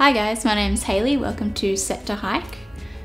Hi guys, my name is Hayley. Welcome to Set to Hike.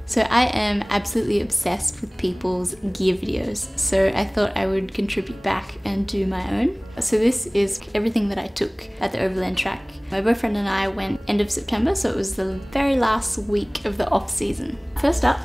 So I am absolutely obsessed with people's gear videos, so I thought I would contribute back and do my own. So this is everything that I took at the Overland Track. My boyfriend and I went end of September, so it was the very last week of the off season. First up,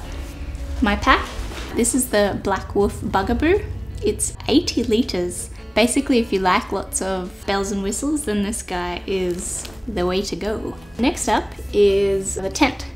my pack. This is the Black Wolf Bugaboo. It's 80 litres. Basically, if you like lots of bells and whistles, then this guy is the way to go. Next up is the tent.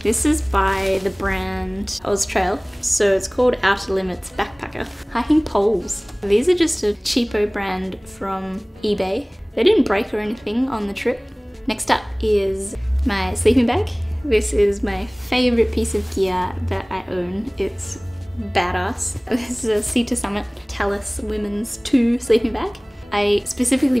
This is by the brand Oztrail, so it's called Outer Limits Backpacker. Hiking poles. These are just a cheapo brand from eBay. They didn't break or anything on the trip. Next up is my sleeping bag. This is my favorite piece of gear that I own. It's badass. This is a to Summit Talus Women's 2 sleeping bag. I specifically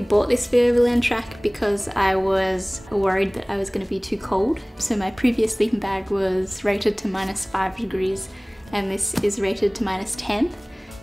bought this for Overland Track because I was worried that I was going to be too cold. So my previous sleeping bag was rated to minus 5 degrees and this is rated to minus 10.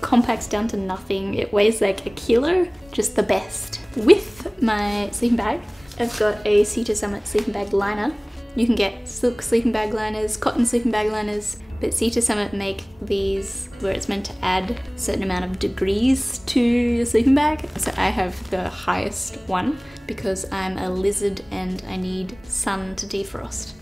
Compacts down to nothing. It weighs like a kilo, just the best. With my sleeping bag, I've got a to Summit sleeping bag liner. You can get silk sleeping bag liners, cotton sleeping bag liners, but Sea to Summit make these where it's meant to add a certain amount of degrees to your sleeping bag. So I have the highest one because I'm a lizard and I need sun to defrost.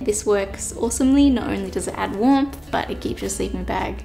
This works awesomely, not only does it add warmth, but it keeps your sleeping bag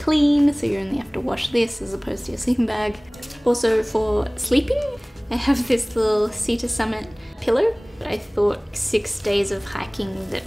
clean, so you only have to wash this as opposed to your sleeping bag. Also for sleeping, I have this little to Summit pillow. I thought six days of hiking that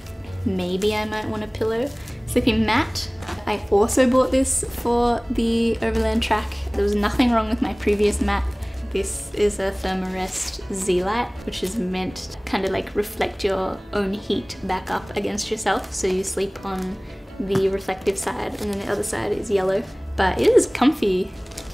maybe I might want a pillow sleeping mat. I also bought this for the Overland Track. There was nothing wrong with my previous mat. This is a Thermarest Z-Lite, which is meant to kind of like reflect your own heat back up against yourself. So you sleep on the reflective side and then the other side is yellow. But it is comfy.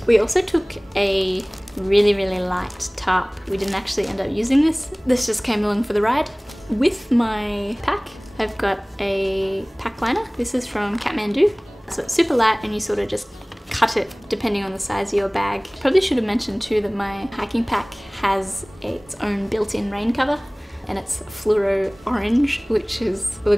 We also took a really, really light tarp. We didn't actually end up using this. This just came along for the ride. With my pack, I've got a pack liner. This is from Kathmandu. So it's super light and you sort of just cut it depending on the size of your bag. Probably should have mentioned too that my hiking pack has its own built-in rain cover and it's fluoro orange, which is the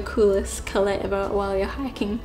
coolest color ever while you're hiking.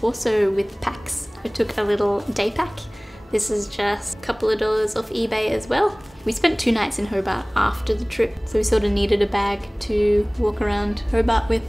Also with packs, I took a little day pack. This is just a couple of dollars off eBay as well. We spent two nights in Hobart after the trip, so we sort of needed a bag to walk around Hobart with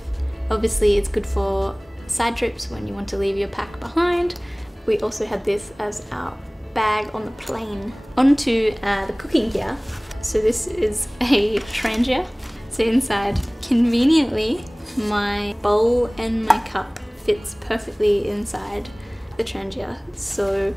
Obviously it's good for side trips when you want to leave your pack behind. We also had this as our bag on the plane. On to uh, the cooking gear. So this is a Trangia. So inside, conveniently, my bowl and my cup fits perfectly inside the Trangia. So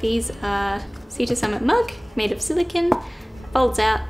these are Sea to Summit mug made of silicon, folds out,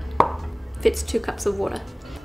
fits two cups of water.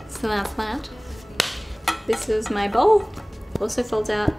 So that's that. This is my bowl, also folds out.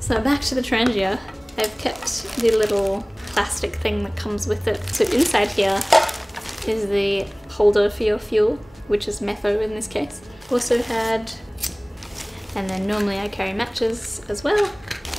So back to the Trangia. I've kept the little plastic thing that comes with it. So inside here is the holder for your fuel, which is metho in this case. Also had, and then normally I carry matches as well.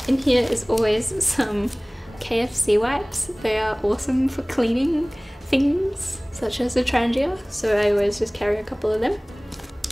In here is always some KFC wipes. They are awesome for cleaning things, such as the Trangia, so I always just carry a couple of them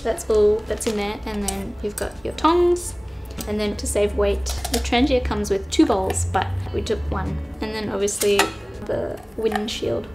that's all that's in there and then you've got your tongs and then to save weight the Trangia comes with two bowls but we took one and then obviously the windshield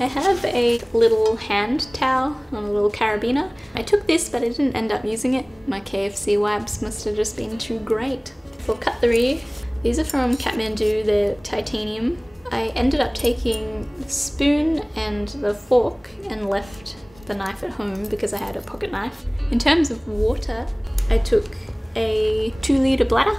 I have a little hand towel on a little carabiner. I took this but I didn't end up using it. My KFC wipes must have just been too great. For cutlery, these are from Kathmandu, they're titanium. I ended up taking the spoon and the fork and left the knife at home because I had a pocket knife. In terms of water, I took a two litre bladder.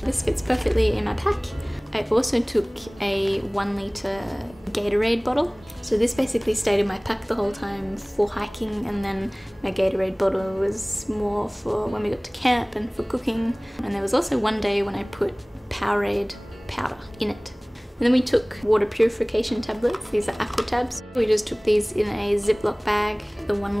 This fits perfectly in my pack. I also took a one litre Gatorade bottle. So this basically stayed in my pack the whole time for hiking and then my Gatorade bottle was more for when we got to camp and for cooking. And there was also one day when I put Powerade powder in it. And then we took water purification tablets. These are Aquatabs. We just took these in a Ziploc bag. The one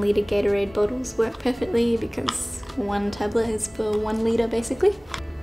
litre Gatorade bottles work perfectly because one tablet is for one litre basically.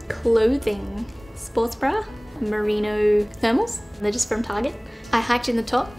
Clothing. Sports bra. Merino thermals. They're just from Target. I hiked in the top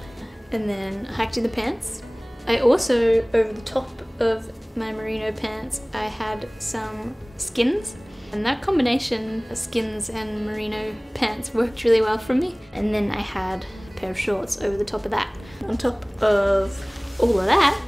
and then hiked in the pants. I also, over the top of my merino pants, I had some skins. And that combination of skins and merino pants worked really well for me. And then I had a pair of shorts over the top of that. On top of all of that,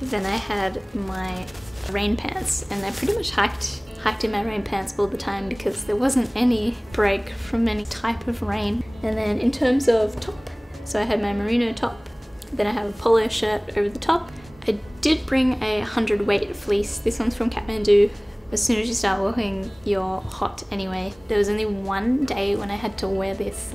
then I had my rain pants and I pretty much hiked hiked in my rain pants all the time because there wasn't any break from any type of rain. And then in terms of top, so I had my merino top, then I have a polo shirt over the top. I did bring a 100 weight fleece. This one's from Kathmandu. As soon as you start walking, you're hot anyway. There was only one day when I had to wear this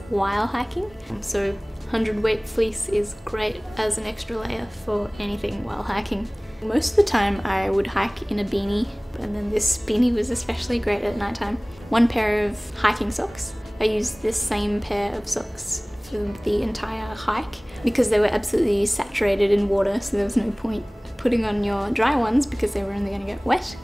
while hiking. So 100 weight fleece is great as an extra layer for anything while hiking. Most of the time I would hike in a beanie and then this beanie was especially great at nighttime. One pair of hiking socks. I used this same pair of socks for the entire hike because they were absolutely saturated in water so there was no point putting on your dry ones because they were only going to get wet.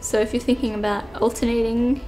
So if you're thinking about alternating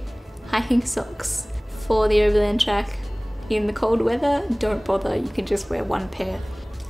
hiking socks for the overland track in the cold weather, don't bother, you can just wear one pair.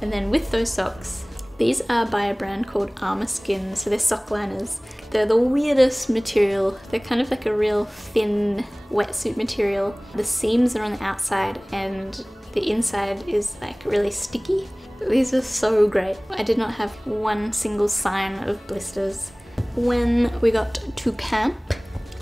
And then with those socks, these are by a brand called ArmaSkin, so they're sock liners. They're the weirdest material. They're kind of like a real thin wetsuit material. The seams are on the outside and the inside is like really sticky. These are so great. I did not have one single sign of blisters. When we got to camp,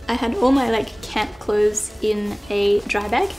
I had all my like camp clothes in a dry bag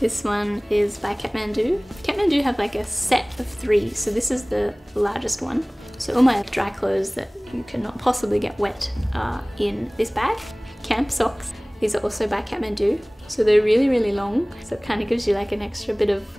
this one is by Kathmandu. Kathmandu have like a set of three, so this is the largest one. So all my dry clothes that you cannot possibly get wet are in this bag. Camp socks, these are also by Kathmandu. So they're really, really long, so it kind of gives you like an extra bit of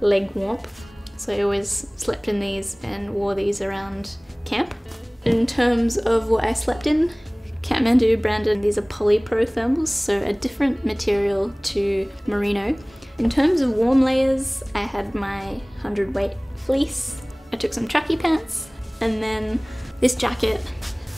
leg warmth. So I always slept in these and wore these around camp. In terms of what I slept in, Kathmandu branded these are polypro thermals, so a different material to merino. In terms of warm layers, I had my 100 weight fleece. I took some tracky pants and then this jacket,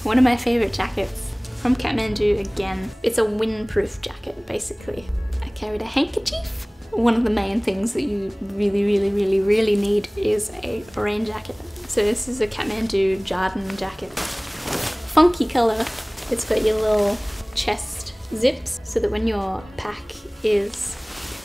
one of my favorite jackets from Kathmandu again. It's a windproof jacket basically. I carried a handkerchief. One of the main things that you really, really, really, really need is a rain jacket. So this is a Kathmandu Jardin jacket. Funky color. It's got your little chest zips so that when your pack is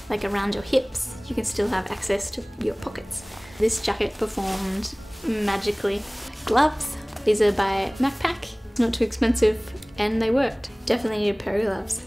like around your hips, you can still have access to your pockets. This jacket performed magically. Gloves, these are by Macpac, not too expensive and they worked. Definitely need a pair of gloves.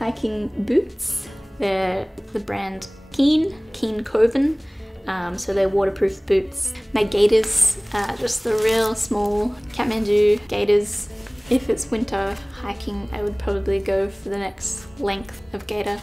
Hiking boots, they're the brand Keen, Keen Koven, um, so they're waterproof boots. My gaiters, uh, just the real small Kathmandu gaiters. If it's winter hiking, I would probably go for the next length of gaiter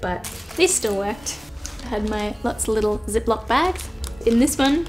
but these still worked. I had my lots of little Ziploc bags. In this one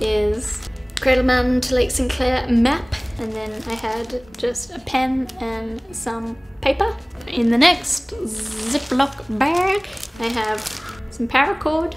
is Cradle Mountain to Lake St. Clair map and then I had just a pen and some paper. In the next Ziploc bag I have some paracord,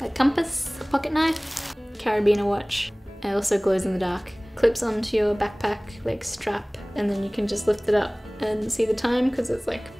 a compass, a pocket knife, carabiner watch. It also glows in the dark. Clips onto your backpack like strap and then you can just lift it up and see the time because it's like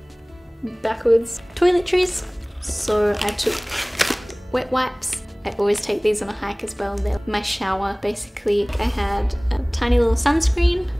backwards. Toiletries. So I took wet wipes. I always take these on a hike as well. They're my shower basically. I had a tiny little sunscreen,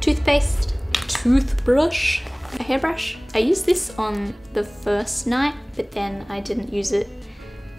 toothpaste, toothbrush, a hairbrush. I used this on the first night, but then I didn't use it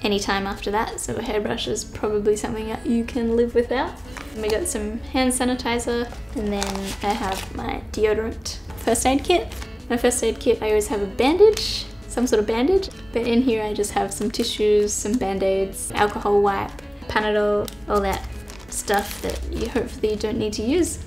anytime after that, so a hairbrush is probably something that you can live without. And we got some hand sanitizer, and then I have my deodorant first aid kit. My first aid kit, I always have a bandage, some sort of bandage, but in here I just have some tissues, some band-aids, alcohol wipe, Panadol, all that stuff that you hopefully don't need to use.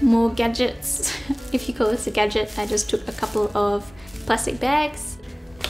More gadgets. if you call this a gadget, I just took a couple of plastic bags.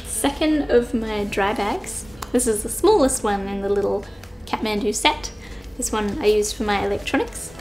Second of my dry bags. This is the smallest one in the little Kathmandu set. This one I used for my electronics.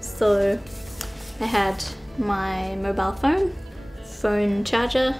So I had my mobile phone, phone charger,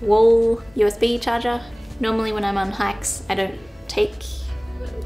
wall USB charger. Normally when I'm on hikes I don't take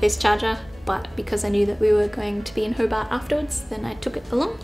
this charger but because I knew that we were going to be in Hobart afterwards then I took it along.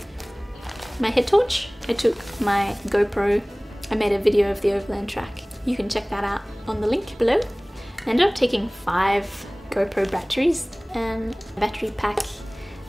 My head torch, I took my GoPro, I made a video of the overland track. You can check that out on the link below. I ended up taking five GoPro batteries and battery pack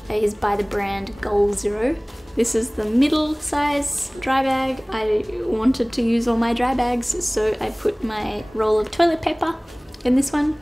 is by the brand Goal Zero. This is the middle size dry bag. I wanted to use all my dry bags, so I put my roll of toilet paper in this one.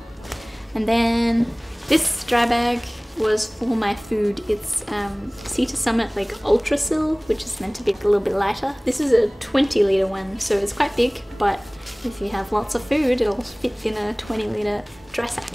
And then this dry bag was for my food. It's um, Sea to Summit like Ultrasil, which is meant to be a little bit lighter. This is a 20 litre one, so it's quite big, but if you have lots of food, it'll fit in a 20 litre dry sack.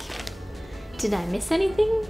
Did I miss anything?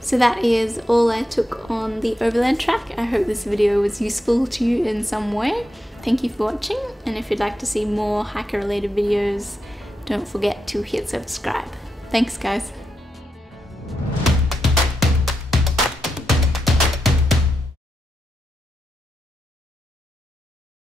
So that is all I took on the overland track. I hope this video was useful to you in some way. Thank you for watching, and if you'd like to see more hiker related videos, don't forget to hit subscribe. Thanks guys.